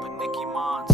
but Nicky Mons.